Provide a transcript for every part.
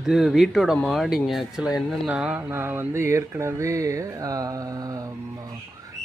இது வீட்டோட மாடிங்க. ஆக்சுவலாக என்னென்னா நான் வந்து ஏற்கனவே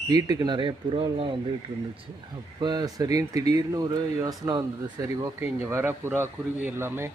வீட்டுக்கு நிறைய புறாலாம் வந்துக்கிட்டு இருந்துச்சு. அப்போ சரின்னு திடீர்னு ஒரு யோசனை வந்தது. சரி ஓகே இங்கே வர புறா குருவி எல்லாமே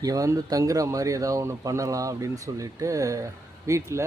இங்கே வந்து தங்குற மாதிரி ஏதாவது ஒன்று பண்ணலாம் அப்படின்னு சொல்லிட்டு வீட்டில்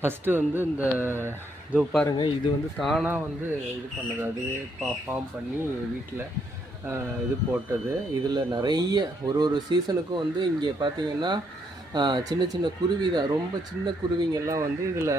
ஃபஸ்ட்டு வந்து இந்த இதோ பாருங்கள் இது வந்து தானாக வந்து இது பண்ணது. அதுவே ஃபார்ம் பண்ணி வீட்டில் இது போட்டது. இதில் நிறைய ஒரு ஒரு சீசனுக்கும் வந்து இங்கே பார்த்தீங்கன்னா சின்ன சின்ன குருவி தான். ரொம்ப சின்ன குருவிங்கெல்லாம் வந்து இதில்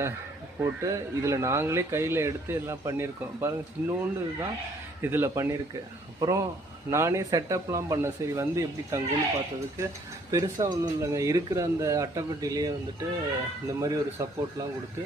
போட்டு இதில் நாங்களே கையில் எடுத்து எல்லாம் பண்ணியிருக்கோம். பாருங்கள் சின்னோண்டு தான் இதில் பண்ணியிருக்கு. அப்புறம் நானே செட்டப்லாம் பண்ணேன். சரி வந்து எப்படி தங்குன்னு பார்த்ததுக்கு பெருசாக ஒன்றும் இல்லைங்க. இருக்கிற அந்த அட்டைப்பெட்டிலேயே வந்துட்டு இந்த மாதிரி ஒரு சப்போர்ட்லாம் கொடுத்து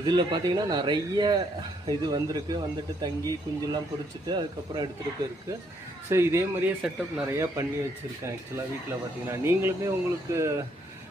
இதில் பார்த்தீங்கன்னா நிறைய இது வந்திருக்கு. வந்துட்டு தங்கி குஞ்செல்லாம் பொரிச்சிட்டு அதுக்கப்புறம் எடுத்துகிட்டு போயிருக்கு. ஸோ இதே மாதிரியே செட்டப் நிறையா பண்ணி வச்சுருக்கேன் ஆக்சுவலாக வீட்டில் பார்த்தீங்கன்னா நீங்களுமே உங்களுக்கு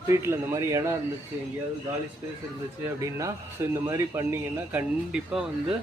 வீட்டில் இந்த மாதிரி இடம் இருந்துச்சு எங்கேயாவது காலி ஸ்பேஸ் இருந்துச்சு அப்படின்னா ஸோ இந்த மாதிரி பண்ணிங்கன்னா கண்டிப்பாக வந்து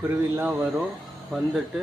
குருவிலாம் வரும். வந்துட்டு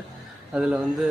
அதில் வந்து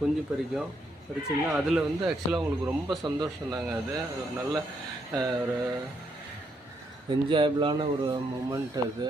குஞ்சு பறிக்கும். பறிச்சிங்கன்னா அதில் வந்து ஆக்சுவலாக உங்களுக்கு ரொம்ப சந்தோஷம் தாங்க அது. அது ஒரு நல்ல ஒரு என்ஜாயபிளான ஒரு மூமெண்ட் அது.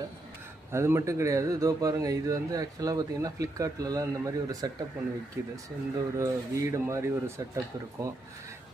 அது மட்டும் கிடையாது. இதோ பாருங்கள் இது வந்து ஆக்சுவலாக பார்த்தீங்கன்னா ஃப்ளிப்கார்ட்லலாம் இந்த மாதிரி ஒரு செட்டப் ஒன்று விற்கிது ஸோ இந்த ஒரு வீடு மாதிரி ஒரு செட்டப் இருக்கும்.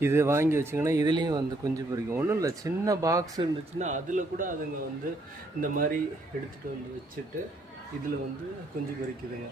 இது வாங்கி வச்சிங்கன்னா இதுலேயும் வந்து குஞ்சு பொரிக்கும் ஒன்றும் இல்லை சின்ன பாக்ஸ் இருந்துச்சுன்னா அதில் கூட அதுங்க வந்து இந்த மாதிரி எடுத்துகிட்டு வந்து வச்சுட்டு இதில் வந்து குஞ்சு பொரிக்குதுங்க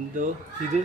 இந்த இது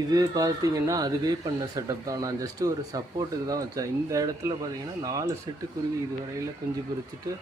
இது பார்த்தீங்கன்னா அதுவே பண்ண செட்டப் தான். நான் ஜஸ்ட்டு ஒரு சப்போர்ட்டுக்கு தான் வச்சேன். இந்த இடத்துல பார்த்தீங்கன்னா நாலு செட்டு குருவி இது வரையில் குஞ்சு பொரிச்சிட்டு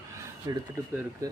எடுத்துகிட்டு போயிருக்கு.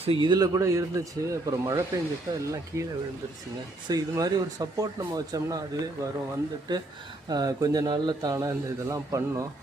ஸோ இதில் கூட இருந்துச்சு. அப்புறம் மழை பெஞ்சப்போ எல்லாம் கீழே விழுந்துருச்சுங்க. ஸோ இது மாதிரி ஒரு சப்போர்ட் நம்ம வச்சோம்னா அதுவே வரும். வந்துட்டு கொஞ்ச நாளில் தானே இந்த இதெல்லாம் பண்ணோம்.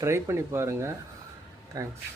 ட்ரை பண்ணி பாருங்கள் தேங்க்ஸ்